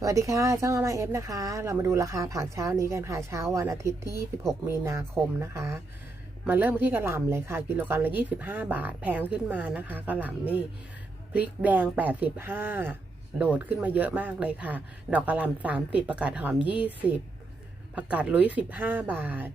สวัสดีค่ะ ช่องอามาเอฟนะคะ เรามาดูราคาผักเช้านี้กันค่ะ เช้าวันอาทิตย์ที่ 26 มีนาคมนะคะ มาเริ่มที่กระหล่ำเลยค่ะ กิโลกรัมละ 25 บาท แพงขึ้นมานะคะ กระหล่ำนี่ พริกแดง 85 โดดขึ้นมาเยอะมากเลยค่ะ ดอกกระหล่ำ30ประกาศหอม 20ผักกาดลุย 15 บาท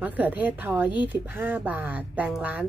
มะเขือเทศทอ 25 บาท แตงร้าน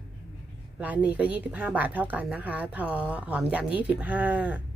15 ร้านนี้ก็ 25 บาทเท่ากันนะคะ ทอหอมยำ25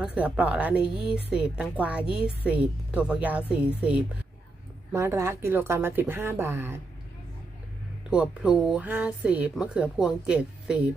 มะเขือเปราะร้านนี้ยี่สิบแตงกวายี่สิบถั่วฝักยาวสี่สิบมะระกิโลกรัมละสิบห้าบาท ถั่วพลูห้าสิบมะเขือพวงเจ็ดสิบ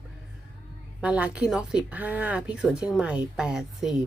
มะระขี้นกสิบห้าพริกสวนเชียงใหม่แปดสิบ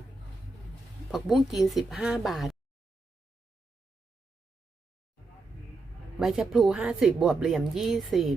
ผักบุ้งจีนสิบห้าบาท ใบชะพลูห้าสิบบวบเหลี่ยมยี่สิบ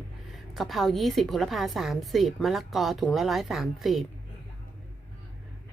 กะเพรายี่สิบโหระพาสามสิบมะละกอถุงละร้อยสามสิบ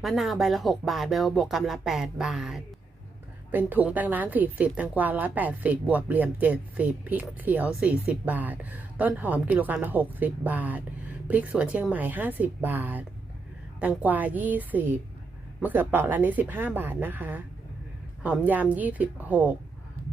มะนาวใบละหกบาท ใบบัวบกกำละแปดบาท เป็นถุงแตงร้านสี่สิบแตงกวาร้อยแปดสิบบวบเหลี่ยมเจ็ดสิบพริกเขียวสี่สิบบาท ต้นหอมกิโลกรัมละหกสิบบาท พริกสวนเชียงใหม่ห้าสิบบาท แตงกวายี่สิบมะเขือเปราะร้านนี้สิบห้าบาทนะคะ หอมยำยี่สิบหก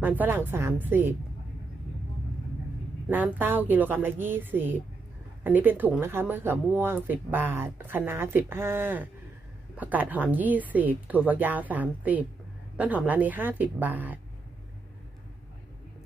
มันฝรั่งสามสิบน้ำเต้ากิโลกรัมละยี่สิบอันนี้เป็นถุงนะคะมะเขือม่วงสิบบาทคะน้าสิบห้า ผักกาดหอมยี่สิบถั่วฝักยาวสามสิบต้นหอมร้านนี้ห้าสิบบาท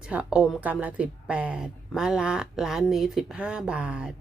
ชะอมกำละสิบแปดมะละร้านนี้สิบห้าบาท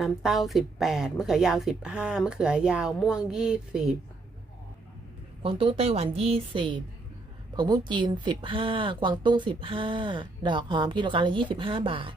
น้ำเต้าสิบแปดมะเขือยาวสิบห้ามะเขือยาวม่วงยี่สิบกวางตุ้งไต้หวันยี่สิบผักบุ้จีนสิบห้ากวางตุ้งสิบห้าดอกหอมกิโลกรัมละยี่สิบห้าบาท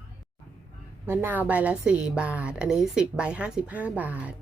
มะนาวใบละสี่บาท อันนี้สิบใบห้าสิบห้าบาท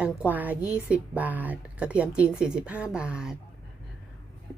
แตงกวา 20 บาท กระเทียมจีน 45 บาท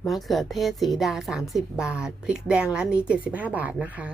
มะเขือเทศสีดา 30 บาท พริกแดงร้านนี้ 75 บาทนะคะ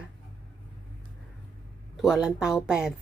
ถั่วลันเตา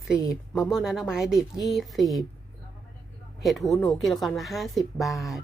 80 มะม่วงน้ำไม้ดิบ 20 เห็ดหูหนูกิโลกรัมละ 50 บาท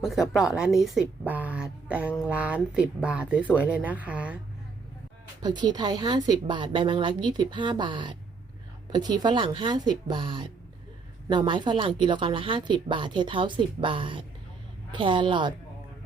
มะเขือเปราะร้านนี้ 10 บาท แตงร้าน 10 บาท สวยๆ เลยนะคะ ผักชีไทย 50 บาท ใบแมงลัก 25 บาท ผักชีฝรั่ง 50 บาท หน่อไม้ฝรั่งกิโลกรัมละ 50 บาท เทเท้า 10 บาท แครอท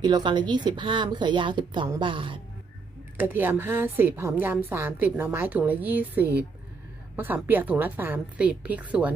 กิโลกรัมละ 25มะเขือยาว 12 บาท กระเทียม 50 หอมยำ30 หน่อไม้ถุงละ 20 มะขามเปียกถุงละ 30 พริกสวน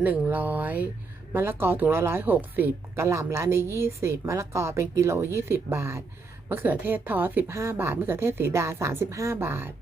100 มะละกอถุงละ 160กระหล่ำละใน 20 มะละกอเป็นกิโล 20 บาท มะเขือเทศทอ 15 บาท มะเขือเทศสีดา 35 บาท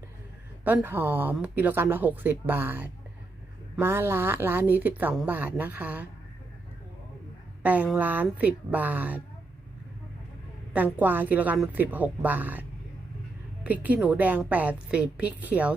ต้นหอมกิโลกรัมละ 60 บาท มะละร้านนี้12บสองบาทนะคะ แตงร้าน10บบาท แตงกวากิโลกรัมละ16บาท พริกขี้หนูแดง80พริกเขียว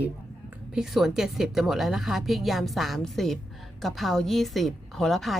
40พริกสวน70จะหมดแล้วนะคะ พริกยำ30กะเพรา20โหระพา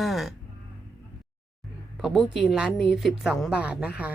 25ผักบุ้งจีนร้านนี้12บสองบาทนะคะ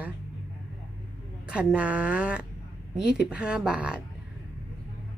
คะน้า25บาท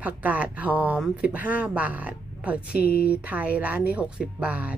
ผักกาดหอม 15 บาท ผักชีไทยร้านนี้ 60 บาท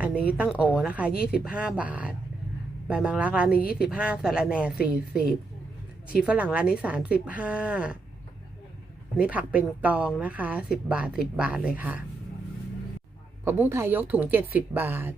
อันนี้ตั้งโอนะคะ 25 บาท ใบมังลักร้านนี้ 25สะระแหน่40 ชีฝรั่งร้านนี้ 35นี่ผักเป็นกองนะคะ 10 บาท 10 บาทเลยค่ะผักบุ้งไทยยกถุง 70 บาท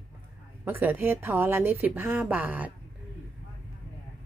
มะเขือเทศท้อร้านนี้ 15 บาท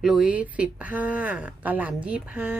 ลุยสิบห้ากระหล่ำยี่ห้า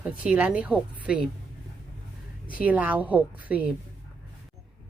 ผักชีร้านนี้หกสิบชีลาวหกสิบ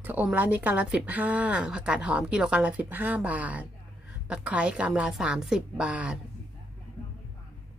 ชะอมร้านนี้กำละสิบห้าผักกาดหอมกิโลกรัมละสิบห้าบาท ตะไคร้กำละสามสิบบาท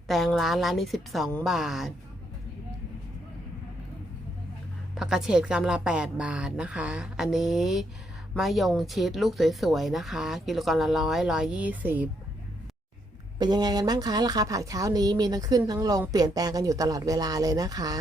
แตงร้านร้านนี้สิบสองบาท ผักกระเฉดกำละแปดบาทนะคะ อันนี้มะยงชิดลูกสวยๆนะคะ กิโลกรัมละร้อยร้อยยี่สิบ เป็นยังไงกันบ้างคะ ราคาผักเช้านี้มีทั้งขึ้นทั้งลงเปลี่ยนแปลงกันอยู่ตลอดเวลาเลยนะคะ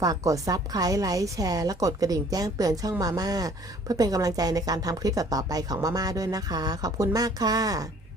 ฝากกดซับคลายไลค์แชร์และกดกระดิ่งแจ้งเตือนช่องมาม่าเพื่อเป็นกำลังใจในการทำคลิปต่อๆไปของมาม่าด้วยนะคะ ขอบคุณมากค่ะ